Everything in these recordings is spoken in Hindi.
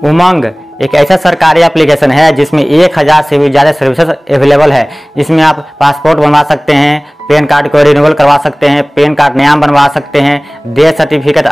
उमंग, एक ऐसा सरकारी एप्लीकेशन है जिसमें एक हज़ार से भी ज़्यादा सर्विसेज़ अवेलेबल है। जिसमें आप पासपोर्ट बनवा सकते हैं पैन कार्ड को रिन्यूअल करवा सकते हैं पैन कार्ड नया बनवा सकते हैं डेथ सर्टिफिकेट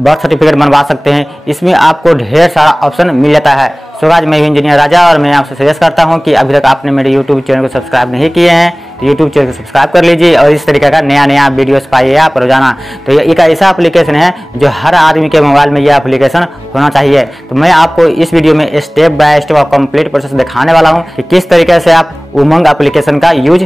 बर्थ सर्टिफिकेट बनवा सकते हैं। इसमें आपको ढेर सारा ऑप्शन मिल जाता है। सो आज मैं इंजीनियर राजा और मैं आपसे सजेस्ट करता हूँ कि अभी तक आपने मेरे यूट्यूब चैनल को सब्सक्राइब नहीं किए हैं। तो यूट्यूब चैनल को सब्सक्राइब कर लीजिए और इस तरीके का नया नया वीडियोस पाइए आप रोज़ाना। तो ये एक ऐसा एप्लीकेशन है जो हर आदमी के मोबाइल में ये एप्लीकेशन होना चाहिए। तो मैं आपको इस वीडियो में स्टेप बाय स्टेप और कंप्लीट प्रोसेस दिखाने वाला हूँ कि किस तरीके से आप उमंग एप्लीकेशन का यूज़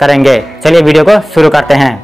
करेंगे। चलिए वीडियो को शुरू करते हैं।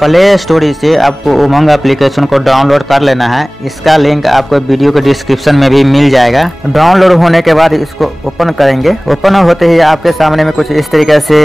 प्ले स्टोरी से आपको उमंग एप्लीकेशन को डाउनलोड कर लेना है। इसका लिंक आपको वीडियो के डिस्क्रिप्शन में भी मिल जाएगा। डाउनलोड होने के बाद इसको ओपन करेंगे। ओपन होते ही आपके सामने में कुछ इस तरीके से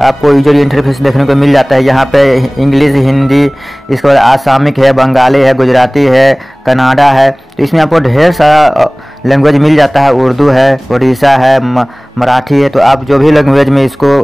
आपको यूज़र इंटरफेस देखने को मिल जाता है। यहाँ पे इंग्लिश हिंदी इसके बाद आसामिक है बंगाली है गुजराती है कनाडा है। तो इसमें आपको ढेर सारा लैंग्वेज मिल जाता है। उर्दू है उड़ीसा है मराठी है। तो आप जो भी लैंग्वेज में इसको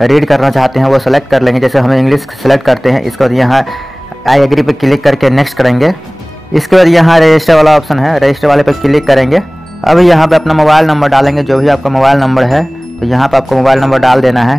रीड करना चाहते हैं, वो सेलेक्ट कर लेंगे। जैसे हम इंग्लिश सेलेक्ट करते हैं, इसके बाद यहाँ आई एग्री पे क्लिक करके नेक्स्ट करेंगे। इसके बाद यहाँ रजिस्टर वाला ऑप्शन है रजिस्टर वाले पे क्लिक करेंगे। अब यहाँ पे अपना मोबाइल नंबर डालेंगे, जो भी आपका मोबाइल नंबर है तो यहाँ पे आपको मोबाइल नंबर डाल देना है।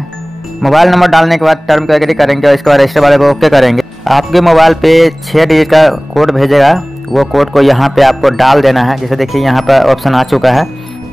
मोबाइल नंबर डालने के बाद टर्म को एग्री करेंगे और इसके बाद रजिस्टर वाले पे ओके करेंगे। आपके मोबाइल पे छः डिजिट का कोड भेजेगा, वो कोड को यहाँ पे आपको डाल देना है। जैसे देखिए, यहाँ पर ऑप्शन आ चुका है।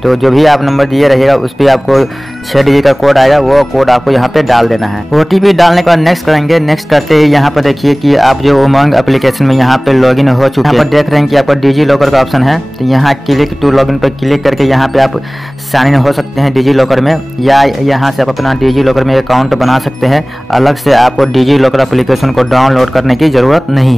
तो जो भी आप नंबर दिए रहेगा उस पर आपको छः डिजिट का कोड आएगा, वो कोड आपको यहाँ पे डाल देना है। ओ डालने के बाद नेक्स्ट करेंगे नेक्स्ट करते ही यहाँ पर देखिए कि आप जो उमंग एप्लीकेशन में यहाँ पे लॉगिन हो चुके हैं। यहाँ पर देख रहे हैं कि आपका डिजी लॉकर का ऑप्शन है। तो यहाँ क्लिक टू लॉगिन पर क्लिक करके यहाँ पे आप साइन इन हो सकते हैं डिजी लॉकर में, या यहाँ से आप अपना डिजी लॉकर में अकाउंट बना सकते हैं। अलग से आपको डिजी लॉकर एप्लीकेशन को डाउनलोड करने की ज़रूरत नहीं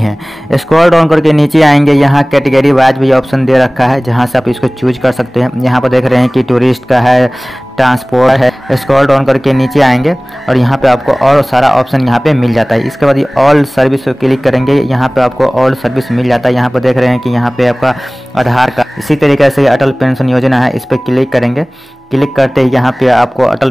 है। स्क्रॉल डाउन करके नीचे आएँगे, यहाँ कैटेगरी वाइज भी ऑप्शन दे रखा है, जहाँ से आप इसको चूज़ कर सकते हैं। यहाँ पर देख रहे हैं कि टूरिस्ट का है ट्रांसपोर्ट है स्क्रॉल डाउन करके नीचे आएँगे और यहाँ पे आपको और सारा ऑप्शन यहाँ पे मिल जाता है। इसके बाद ये ऑल सर्विस क्लिक करेंगे, यहाँ पे आपको ऑल सर्विस मिल जाता है। यहाँ पर देख रहे हैं कि यहाँ पे आपका आधार कार्ड। इसी तरीके से अटल पेंशन योजना है, इस पर क्लिक करेंगे। क्लिक करते ही यहाँ पे आपको अटल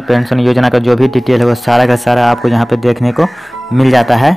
पेंशन योजना का जो भी डिटेल है, वो सारा का सारा आपको यहाँ पे देखने को मिल जाता है।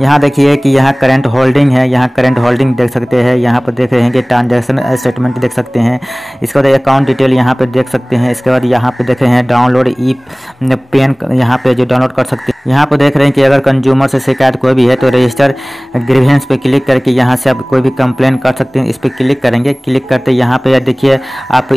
यहाँ देखिए कि यहाँ करंट होल्डिंग है, यहाँ करंट होल्डिंग देख सकते हैं, यहाँ पर देख रहे हैं कि ट्रांजैक्शन स्टेटमेंट देख सकते हैं। इसके बाद अकाउंट डिटेल यहाँ पे देख सकते हैं, इसके बाद यहाँ पे देख रहे हैं डाउनलोड ई पेन यहाँ पे जो डाउनलोड कर सकते हैं। यहाँ पर देख रहे हैं कि अगर कंज्यूमर से शिकायत कोई भी है तो रजिस्टर ग्रीवेंस पे क्लिक करके यहाँ से आप कोई भी कंप्लेन कर सकते हैं, इस पर क्लिक करेंगे। क्लिक करते यहाँ पर देखिए आप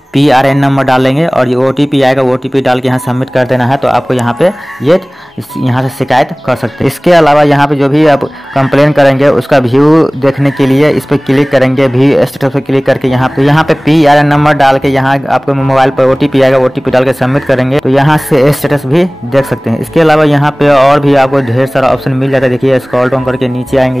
पी आर एन नंबर डालेंगे और ये ओ टी पी आएगा ओ टी पी डाल के यहाँ सबमिट कर देना है तो आपको यहाँ पे ये यहाँ से शिकायत कर सकते हैं। इसके अलावा यहाँ पे जो भी आप कंप्लेन करेंगे, उसका व्यू देखने के लिए इस पर क्लिक करेंगे व्यू स्टेटस पर क्लिक करके यहाँ पे यहाँ पे पी आर एन नंबर डाल के यहाँ आपको मोबाइल पर ओ टी पी आएगा ओ टी पी डाल के सबमिट करेंगे तो यहाँ से स्टेटस भी देख सकते हैं। इसके अलावा यहाँ पे और भी आपको ढेर सारा ऑप्शन मिल जाता है। देखिए स्क्रॉल डाउन करके नीचे आएँगे,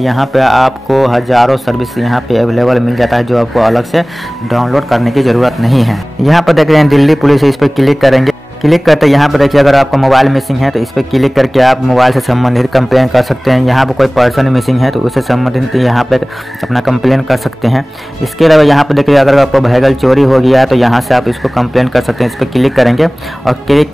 यहाँ पे आपको हज़ारों सर्विस यहाँ पे अवेलेबल मिल जाता है, जो आपको अलग से डाउनलोड करने की ज़रूरत नहीं है। यहाँ पर देख रहे हैं, दिल्ली पुलिस इस पर क्लिक करेंगे। क्लिक करते यहाँ पर देखिए, अगर आपका मोबाइल मिसिंग है तो इस पर क्लिक करके आप मोबाइल से संबंधित कंप्लेन कर सकते हैं। यहाँ पर कोई पर्सन मिसिंग है तो उससे संबंधित यहाँ पर अपना कंप्लेन कर सकते हैं। इसके अलावा यहाँ पर देखिए, अगर आपको भैगल चोरी हो गया है तो यहाँ से आप इसको कंप्लेन कर सकते हैं। इस पर क्लिक करेंगे और क्लिक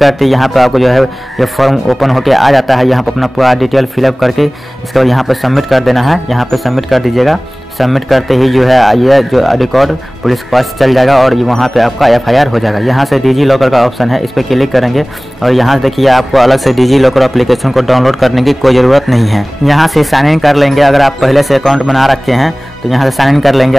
करते यहाँ पर आपको जो है, ये फॉर्म ओपन होकर आ जाता है। यहाँ पर अपना पूरा डिटेल फिलअप करके इसके बाद यहाँ पर सबमिट कर देना है। यहाँ पर सबमिट कर दीजिएगा। सबमिट करते ही जो है ये जो रिकॉर्ड पुलिस के पास चल जाएगा और वहाँ पे आपका एफआईआर हो जाएगा। यहाँ से डिजी लॉकर का ऑप्शन है इस पर क्लिक करेंगे और यहाँ से देखिए आपको अलग से डिजी लॉकर एप्लीकेशन को डाउनलोड करने की कोई ज़रूरत नहीं है। यहाँ से साइन इन कर लेंगे अगर आप पहले से अकाउंट बना रखे हैं तो यहाँ से साइन इन कर लेंगे।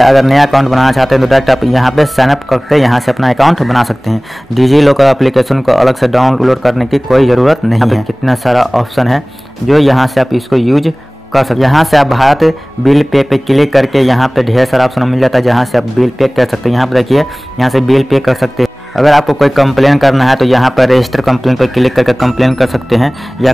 अगर नया अकाउंट बनाना चाहते हैं तो डायरेक्ट आप यहाँ पे साइन अप करके यहाँ से अपना अकाउंट बना सकते हैं। डिजी लॉकर एप्लीकेशन को अलग से डाउनलोड करने की कोई ज़रूरत नहीं है। कितना सारा ऑप्शन है जो यहाँ से आप इसको यूज़ कर सकते यहाँ से आप भारत बिल पे पे क्लिक करके यहाँ पे ढेर सारा ऑप्शन मिल जाता है। जहाँ से आप बिल पे कर सकते हैं। यहाँ पे देखिए, यहाँ से बिल पे कर सकते हैं। अगर आपको कोई कंप्लेन करना है तो यहाँ पर रजिस्टर कंप्लेन पर क्लिक करके कंप्लेन कर सकते हैं। या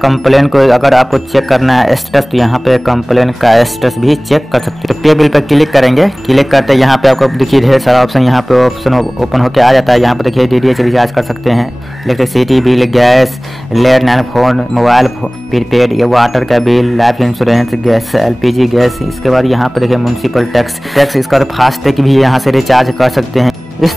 कंप्लेन को अगर आपको चेक करना है स्टेटस तो यहाँ पे कंप्लेन का स्टेटस भी चेक कर सकते हैं। तो पे बिल पर क्लिक करेंगे। क्लिक करते हैं यहाँ पे आपको देखिए ढेर सारा ऑप्शन यहाँ पे ऑप्शन ओपन होकर आ जाता है। यहाँ पर देखिए डी रिचार्ज कर सकते हैं। Electricity bill gas landline phone mobile prepaid या वाटर का bill life insurance gas LPG gas इसके बाद यहाँ पर देखिए म्यूनसिपल टैक्स टैक्स इसका फास्टैग भी यहाँ से रिचार्ज कर सकते हैं। इस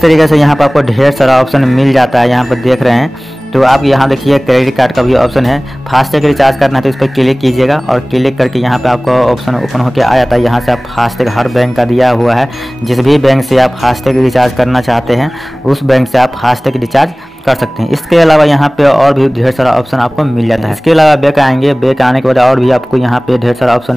तरीके से यहाँ पर आपको ढेर सारा ऑप्शन मिल जाता है, यहाँ पर देख रहे हैं। तो आप यहाँ देखिए क्रेडिट कार्ड का भी ऑप्शन है। फास्टैग रिचार्ज करना है तो इस पर क्लिक कीजिएगा और क्लिक करके यहाँ पे आपको ऑप्शन ओपन होकर आ जाता है। यहाँ से आप फास्टैग हर बैंक का दिया हुआ है। जिस भी बैंक से आप फास्टैग रिचार्ज करना चाहते हैं, उस बैंक से आप फास्टैग रिचार्ज कर सकते हैं। इसके अलावा यहाँ पे और भी ढेर सारा ऑप्शन आपको मिल जाता है। इसके अलावा बैक आएँगे बैक आने के बाद और भी आपको यहाँ पे ढेर सारा ऑप्शन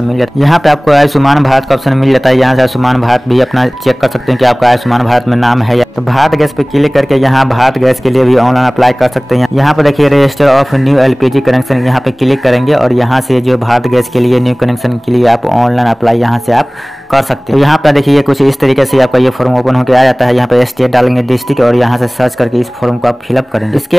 मिल जाता है। यहाँ पे आपको आयुष्मान भारत का ऑप्शन मिल जाता है। यहाँ से आयुष्मान भारत भी अपना चेक कर सकते हैं कि आपका आयुष्मान भारत में नाम है तो भारत गैस पे क्लिक करके यहाँ भारत गैस के लिए भी ऑनलाइन अप्लाई कर सकते हैं। यहाँ पे देखिए register of new LPG connection यहाँ पे क्लिक करेंगे और यहाँ से जो भारत गैस के लिए न्यू कनेक्शन के लिए आप ऑनलाइन अप्लाई यहाँ से आप कर सकते हैं। तो यहाँ पे देखिए कुछ इस तरीके से आपका ये फॉर्म ओपन होकर आ जाता है। यहाँ पे स्टेट डालेंगे डिस्ट्रिक्ट और यहाँ से सर्च करके इस फॉर्म को आप फिलअप करेंगे। इसके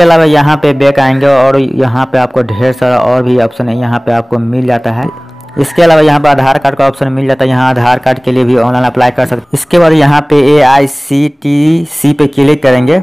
अलावा यहाँ पे बैक आएँगे और यहाँ पे आपको ढेर सारा और भी ऑप्शन है यहाँ पे आपको मिल जाता है। इसके अलावा यहाँ पर आधार कार्ड का ऑप्शन मिल जाता है। यहाँ आधार कार्ड के लिए भी ऑनलाइन अप्लाई कर सकते इसके बाद यहाँ पे ए आई सी टी सी पे क्लिक करेंगे।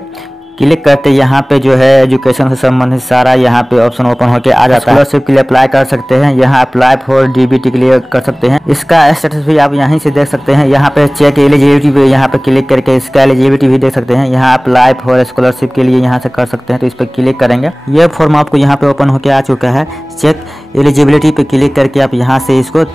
क्लिक करते यहाँ पे जो है एजुकेशन से संबंधित सारा यहाँ पे ऑप्शन ओपन होकर आ जाता है। स्कॉलरशिप के लिए अप्लाई कर सकते हैं। यहाँ अप्लाई फॉर डीबीटी के लिए कर सकते हैं। इसका स्टेटस भी आप यहीं से देख सकते हैं। यहाँ पे चेक एलिजिबिलिटी भी यहाँ पे क्लिक करके इसका एलिजिबिलिटी भी देख सकते हैं। यहाँ अप्लाई फॉर स्कॉलरशिप के लिए यहाँ से कर सकते हैं। तो इस पर क्लिक करेंगे। ये फॉर्म आपको यहाँ पे ओपन होकर आ चुका है। चेक एलिजिबिलिटी पे क्लिक करके आप यहाँ से इसको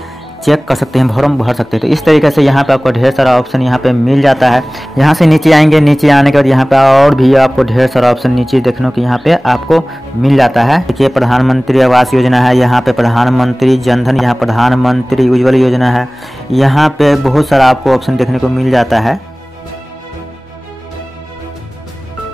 चेक कर सकते हैं फॉर्म भर सकते हैं। तो इस तरीके से यहाँ पे आपको ढेर सारा ऑप्शन यहाँ पे मिल जाता है। यहाँ से नीचे आएँगे, नीचे आने के बाद यहाँ पे और भी आपको ढेर सारा ऑप्शन नीचे देखने को यहाँ पे आपको मिल जाता है। देखिए, प्रधानमंत्री आवास योजना है, यहाँ पे प्रधानमंत्री जनधन यहाँ प्रधानमंत्री उज्ज्वल योजना है। यहाँ पे बहुत सारा आपको ऑप्शन देखने को मिल जाता है।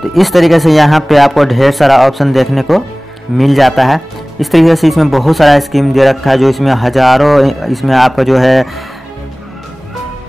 तो इस तरीके से यहाँ पे आपको ढेर सारा ऑप्शन देखने को मिल जाता है। इस तरीके से इसमें बहुत सारा स्कीम दे रखा है, जो इसमें हज़ारों, इसमें आपका जो है,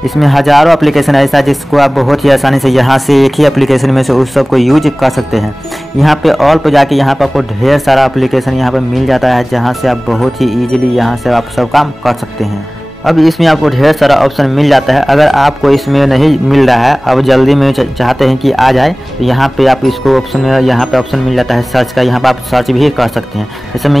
इसमें हज़ारों एप्लीकेशन ऐसा जिसको आप बहुत ही आसानी से यहाँ से एक ही एप्लीकेशन में से उस सबको यूज़ कर सकते हैं। यहाँ पे ऑल पर जाके यहाँ पर आपको ढेर सारा एप्लीकेशन यहाँ पर मिल जाता है, जहाँ से आप बहुत ही इजीली यहाँ से आप सब काम कर सकते हैं। अब इसमें आपको ढेर सारा ऑप्शन मिल जाता है। अगर आपको इसमें नहीं मिल रहा है अब जल्दी में चाहते हैं कि आ जाए तो यहाँ पे आप इसको ऑप्शन में यहाँ पे ऑप्शन मिल जाता है सर्च का। यहाँ पे आप सर्च भी कर सकते हैं। जैसे मैं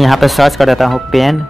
यहाँ पे सर्च कर देता हूँ पेन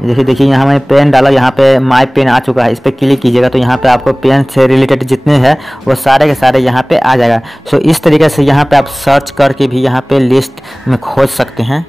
देखिए देखिए, यहाँ मैं पेन डाला, यहाँ पे माई पेन आ चुका है। इस पर क्लिक कीजिएगा तो यहाँ पे आपको पेन से रिलेटेड जितने हैं, वो सारे के सारे यहाँ पे आ जाएगा। सो इस तरीके से यहाँ पे आप सर्च करके भी यहाँ पे लिस्ट में खोज सकते हैं।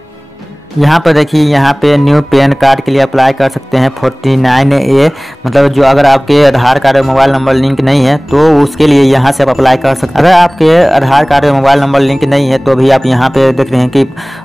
यहाँ पर देखिए यहाँ पे न्यू पैन कार्ड के लिए अप्लाई कर सकते हैं फोर्टी नाइन ए मतलब जो अगर आपके आधार कार्ड और मोबाइल नंबर लिंक नहीं है तो उसके लिए यहाँ से आप अप्लाई कर सकते हैं। अगर आपके आधार कार्ड और मोबाइल नंबर लिंक नहीं है तो भी आप यहाँ पे देख रहे हैं कि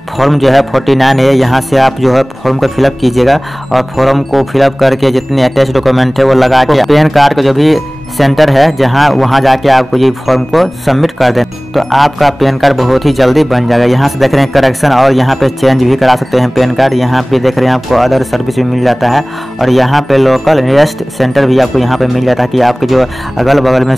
फॉर्म जो है फोर्टी नाइन ए यहाँ से आप जो है फॉर्म को फिलअप कीजिएगा और फॉर्म को फिलअप करके जितने अटैच डॉक्यूमेंट है वो लगा के पैन कार्ड का जो भी सेंटर है, जहाँ वहाँ जाके आपको ये फॉर्म को सबमिट कर दें। तो आपका पैन कार्ड बहुत ही जल्दी बन जाएगा। यहाँ से देख रहे हैं करेक्शन और यहाँ पे चेंज भी करा सकते हैं पैन कार्ड यहाँ पे देख रहे हैं आपको अदर सर्विस भी मिल जाता है और यहाँ पे लोकल नियरेस्ट सेंटर भी आपको यहाँ पे मिल जाता है कि आपके जो अगल बगल में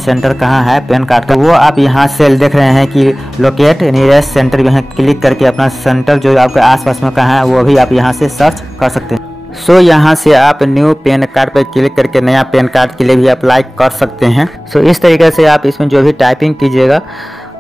सेंटर कहाँ है पैन कार्ड का तो वो आप यहाँ से देख रहे हैं कि लोकेट नियरेस्ट सेंटर यहाँ क्लिक करके अपना सेंटर जो आपके आसपास में कहाँ है, वो भी आप यहाँ से सर्च कर सकते हैं। सो so, यहाँ से आप न्यू पैन कार्ड पर क्लिक करके नया पैन कार्ड के लिए भी अप्लाई कर सकते हैं। सो so, इस तरीके से आप इसमें जो भी टाइपिंग कीजिएगा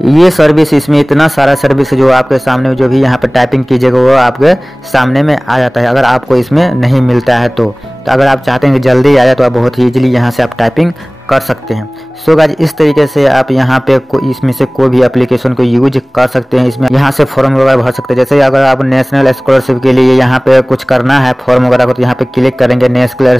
ये सर्विस इसमें इतना सारा सर्विस जो आपके सामने जो भी यहाँ पर टाइपिंग कीजिएगा वो आपके सामने में आ जाता है अगर आपको इसमें नहीं मिलता है तो, तो अगर आप चाहते हैं कि जल्दी आ जाए तो आप बहुत ही ईजिली यहाँ से आप टाइपिंग कर सकते हैं। सो so गाज इस तरीके से आप यहाँ पे इसमें से कोई भी एप्लीकेशन को यूज़ कर सकते हैं। इसमें यहाँ से फॉर्म वगैरह भर सकते हैं। जैसे अगर आप नेशनल स्कॉलरशिप के लिए यहाँ पे कुछ करना है फॉर्म वगैरह को तो यहाँ पे क्लिक करेंगे। नेशनल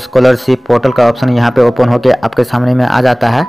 स्कॉलरशिप पोर्टल का ऑप्शन यहाँ पे ओपन होकर आपके सामने में आ जाता है।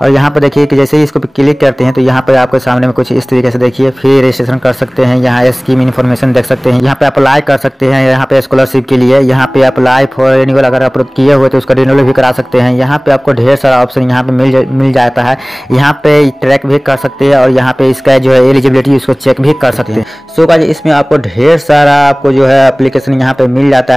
और यहाँ पर देखिए कि जैसे ही इसको क्लिक करते हैं तो यहाँ पर आपके सामने में कुछ इस तरीके से देखिए फिर रजिस्ट्रेशन कर सकते हैं। यहाँ स्कीम इन्फॉर्मेशन देख सकते हैं। यहाँ पे अप्लाई कर सकते हैं यहाँ पे स्कॉलरशिप के लिए। यहाँ पे अप्लाई फॉर रिन्यूअल अगर आप किए हुए तो उसका रिन्यूअल भी करा सकते हैं। यहाँ पे आपको ढेर सारा ऑप्शन यहाँ पे मिल मिल जाता है। यहाँ पे ट्रैक भी कर सकते हैं और यहाँ पे इसका जो है एलिजिबिलिटी उसको चेक भी कर सकते हैं। सो so, इसमें आपको ढेर सारा आपको जो है अप्लीकेशन यहाँ पे मिल जाता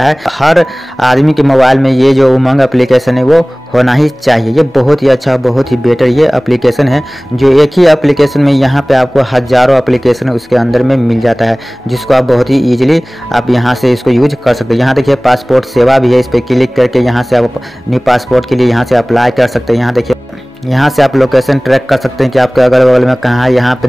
है। हर आदमी के मोबाइल में ये जो उमंग अप्लीकेशन है वो होना ही चाहिए। ये बहुत ही अच्छा बहुत ही बेटर ये एप्लीकेशन है, जो एक ही एप्लीकेशन में यहाँ पे आपको हज़ारों एप्लीकेशन उसके अंदर में मिल जाता है, जिसको आप बहुत ही ईजिली आप यहाँ से इसको यूज़ कर सकते हैं। यहाँ देखिए पासपोर्ट सेवा भी है, इस पर क्लिक करके यहाँ से आप अपनी पासपोर्ट के लिए यहाँ से अप्लाई कर सकते हैं। यहाँ देखिए। यहाँ से आप लोकेशन ट्रैक कर सकते हैं कि आपके अगल बगल में कहाँ है यहाँ पे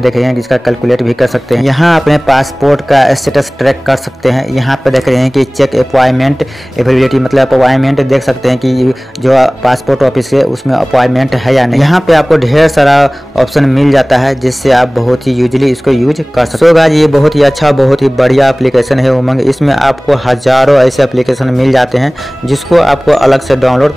देख रहे हैं जिसका कैलकुलेट भी कर सकते हैं। यहाँ अपने पासपोर्ट का स्टेटस ट्रैक कर सकते हैं। यहाँ पे देख रहे हैं कि चेक अपॉइंटमेंट अवेलेबिलिटी मतलब अपॉइंटमेंट देख सकते हैं कि जो पासपोर्ट ऑफ़िस है, उसमें अपॉइंटमेंट है या नहीं। यहाँ पे आपको ढेर सारा ऑप्शन मिल जाता है, जिससे आप बहुत ही यूजली इसको यूज़ कर सकते हो। ये बहुत ही अच्छा बहुत ही बढ़िया अप्लीकेशन है उमंग। इसमें आपको हज़ारों ऐसे अप्लीकेशन मिल जाते हैं, जिसको आपको अलग से डाउनलोड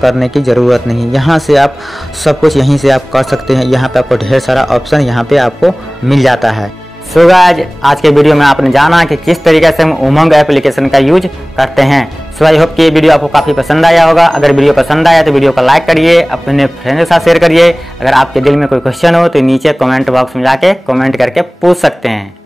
करने की ज़रूरत नहीं। यहाँ से आप सब कुछ यहीं से आप कर सकते हैं। यहाँ पे आपको ढेर सारा ऑप्शन यहाँ पे आपको मिल जाता है। सो so गाइज़ आज के वीडियो में आपने जाना कि किस तरीके से हम उमंग एप्लीकेशन का यूज़ करते हैं। सो आई होप कि ये वीडियो आपको काफ़ी पसंद आया होगा। अगर वीडियो पसंद आया तो वीडियो को लाइक करिए, अपने फ्रेंड के साथ शेयर करिए। अगर आपके दिल में कोई क्वेश्चन हो तो नीचे कमेंट बॉक्स में जाके कमेंट करके पूछ सकते हैं।